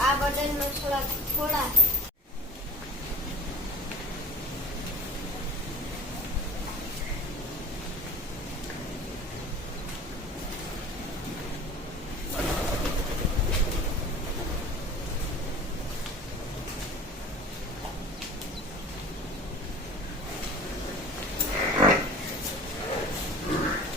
આ બટનમાં થોડા થોડા છે.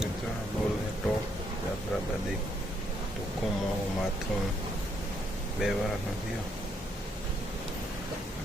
મિત્રો બોલેટો જાફરાબાદી ટૂંકુમો માથું બે વાર થયો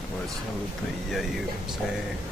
હવે શરૂ થઈ જાય એમ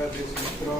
છે જય દ્વારકાધીશ મિત્રો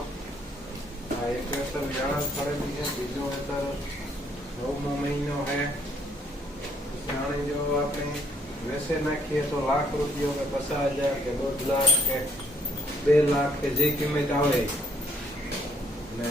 આ એક વેતર જાણ પડેલી છે બીજો વેતર નવમો મહિનો છે જાણી જો આપણે વેસે નાખીએ તો લાખ રૂપિયો કે પચાસ હજાર કે દોઢ લાખ કે બે લાખ કે જે કિંમત આવે ને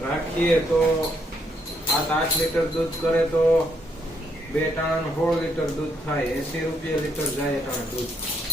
રાખીએ તો સાત આઠ લીટર દૂધ કરે તો બે ટાણાનું સોળ લીટર દૂધ થાય એસી રૂપિયા લીટર જાય ટાણે દૂધ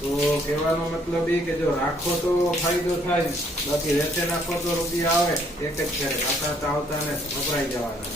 તો કહેવાનો મતલબ એ કે જો રાખો તો ફાયદો થાય, બાકી રેતે નાખો તો રૂપિયા આવે, એક જ આતા આતા આવતા ને વપરાઈ જવાના.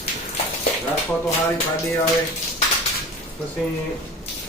રાખો તો સારી પાડી આવે, પછી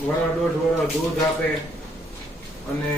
વરા દોઢ વરા દૂધ આપે, અને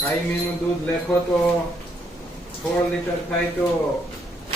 કાયમીનું દૂધ લેખો તો સોળ લીટર થાય તો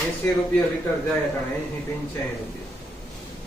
એસી રૂપિયા લીટર જાય કારણ એસી પંચ્યાસી રૂપિયા.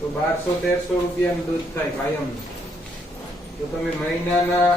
તો બારસો તેરસો રૂપિયાનું દૂધ થાય કાયમનું. તો તમે મહિનાના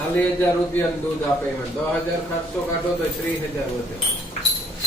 ચાલીસ હજાર રૂપિયા દૂધ આપે દસ હજાર સાતસો કાઢો તો ત્રીસ હજાર વધે.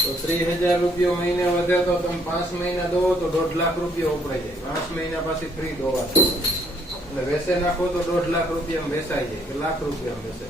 તો ત્રીસ હજાર રૂપિયા મહિને વધે તો તમે પાંચ મહિના દો તો દોઢ લાખ રૂપિયા ઉપડાઈ જાય. પાંચ મહિના પછી ફ્રી દોવા એટલે વેસે નાખો તો દોઢ લાખ રૂપિયા બેસાઈ જાય કે લાખ રૂપિયા બેસે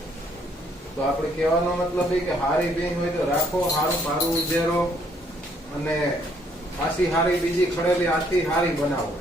તો આપણે કહેવાનો મતલબ એ કે હારી બેન હોય તો રાખો, હારું મારું ઉજેરો અને પાછી હારી બીજી ખડેલી આથી હારી બનાવો.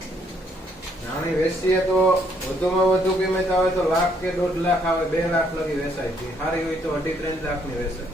નાની વેચીએ તો વધુમાં વધુ કિંમત આવે તો લાખ કે દોઢ લાખ આવે, બે લાખ લગી વેચાય. છે સારી હોય તો અઢી ત્રણ લાખની વેચાય.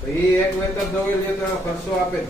તો એ એક વેતર દોવી લે તો ખર્ચો આપે જ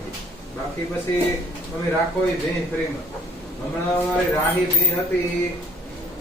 બાકી પછી તમે રાખો એ ભીણ ફ્રીમાં. હમણાં અમારી રાહી ભીણ હતી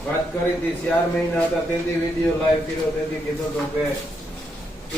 વાત કરી હતી, ચાર મહિના હતા તેથી વીડિયો લાઈવ કર્યો તેથી કીધો હતો કે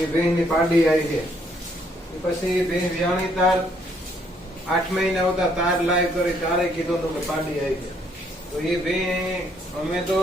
એ ભેં ની પાડી આવી છે. પછી ભીણ વ્યાણી તાર આઠ મહિના હતા, તાર લાઈવ કરી, તારે કીધો હતો કે પાડી આવી છે. તો એ બે અમે તો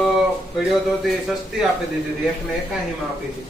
પડ્યો તો તે સસ્તી આપી દીધી હતી, એકને એકાહી માં આપી દીધી.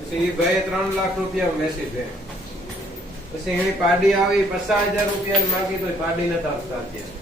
પછી એ ભાઈ ત્રણ લાખ રૂપિયા વેચી છે પછી એની પાડી આવી, પચાસ હજાર રૂપિયા માગી તો પાડી નતા આપતા અત્યારે.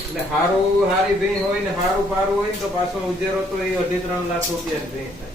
એટલે હારું, હારી ભેં હોય ને હારું પારું હોય તો પાછો ઉજેરો તો એ અઢી ત્રણ લાખ રૂપિયા ભેં થાય.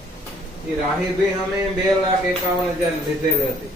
એ રાહી ભેં અમે બે લાખ એકાવન હજાર લીધેલી હતી.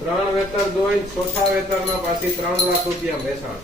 ત્રણ વેતર દોઈ, ચોથા વેતરમાં પાછી ત્રણ લાખ રૂપિયા બેસાણ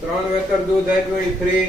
ત્રણ વેતર દૂધ આપ્યું ફ્રી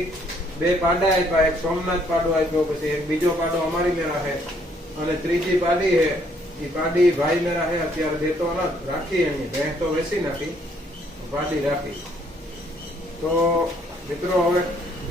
બે પાડા આપ્યા, એક સોમનાથ પાડો આપ્યો, પછી એક બીજો પાડો અમારી મેળા છે અને ત્રીજી પાડી છે એ પાડી ભાઈ મેળા છે અત્યારે દેતો નથી, રાખી એની, ભેંસ તો વેચી નાખી, પાડી રાખી. તો મિત્રો હવે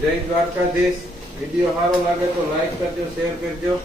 જય દ્વારકાધીશ, વીડિયો સારો લાગે તો લાઈક કરજો, શેર કરજો,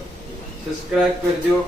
સબસ્ક્રાઇબ કરજો.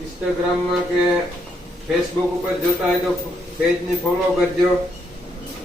ઇન્સ્ટાગ્રામમાં કે ફેસબુક ઉપર જોતા હોય તો પેજને ફોલો કરજો.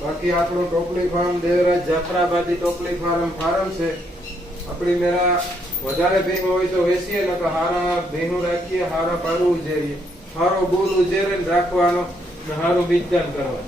બાકી આપણું ટોપલી ફાર્મ દેવરાજ જાફરાબાદી ટોપલી ફાર્મ ફાર્મ છે. આપણી મેરા વધારે ભીંગ હોય તો વેચીએ ને તો હારા ભીનું રાખીએ, હારા પાડું ઉજેરીએ. હારો ગુલ ઉજેરે રાખવાનો ને હારું બીજદાન કરવાનું.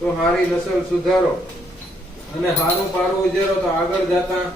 તો હારી નસલ સુધારો. અને હારું પારું ઉજેરો તો આગળ જતા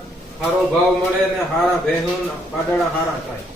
હારો ભાવ મળે ને હારા ભેહું પાડડા હારા થાય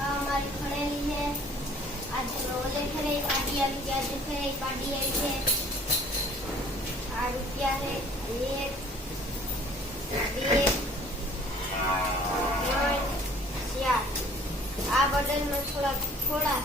આ અમારી ખડેલી છે આજે ઓલે ખરે પાડી આવી છે ખરે પાડી આવી છે આ રૂપિયા છે થોડા થોડા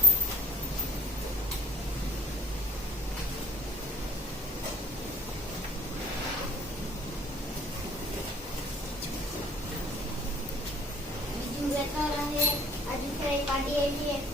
બીજું વેચાણ રહે, આજે ખરે પાડી આવી છે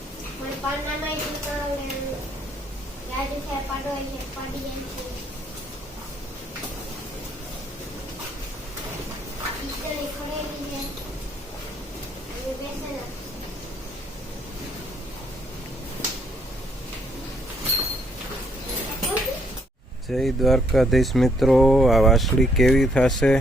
જય દ્વારકાધીશ મિત્રો આ વાસળી કેવી થશે?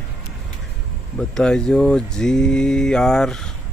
બતાવજો જી આર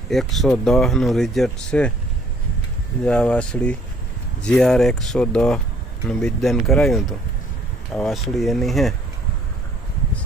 એકસો દહનું રિઝલ્ટ છે. આ વાસળી જી આર એકસો દહનું બીજદાન કરાયું હતું. આ વાસળી એની હે.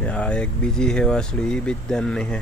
આ એક બીજી હે વાસળી એ બીજદાનની હે.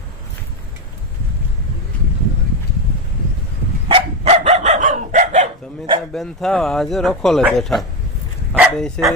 તમે ત્યાં બેન થાવ આજે રખોલે બેઠા. આ બે છે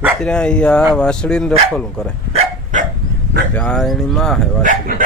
કૂતરા એ આ વાસળીને રખોલું કરે. આ એની માં હે વાસળી.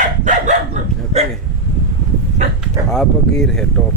આ પગીર હે ટોપ.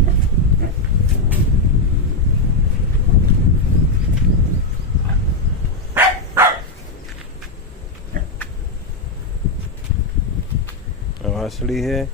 આ વાસળી હે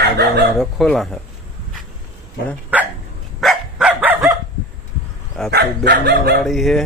આ બે રખોલા હે હે? આ તો બેન વાળી હે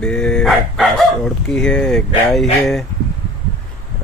બે કાસ ઓળકી હે એક ગાય હે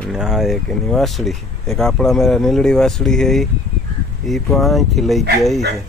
અને આ એક એની વાસળી એક આપણા મેરા નીલડી વાસળી હે ઈ ઈ પણ અહીંથી લઈ ગયા ઈ હે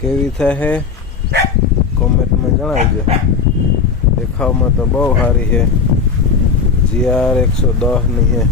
કેવી થાય હે કોમેન્ટમાં જણાવજો દેખાવમાં તો બહુ સારી હે જીઆર એકસો દસની હે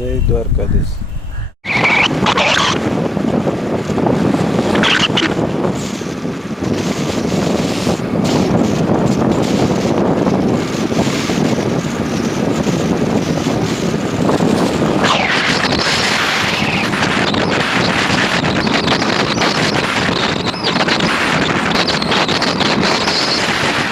જય દ્વારકાધીશ.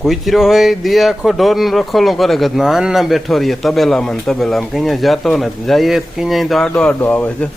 કુચરો હોય દિયા આખો ઢોરનું રખોલું કરે કે ના બેઠો રહીએ, તબેલામાં ને તબેલામાં. કઈ જાતો ને જઈએ કઈ તો આડો આડો આવે છે.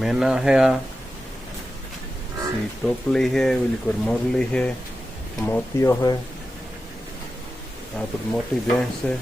મેના હે आ सी टोपली है बिल्कुल मोरली है मोतियो है यहाँ पर मोटी भैंस है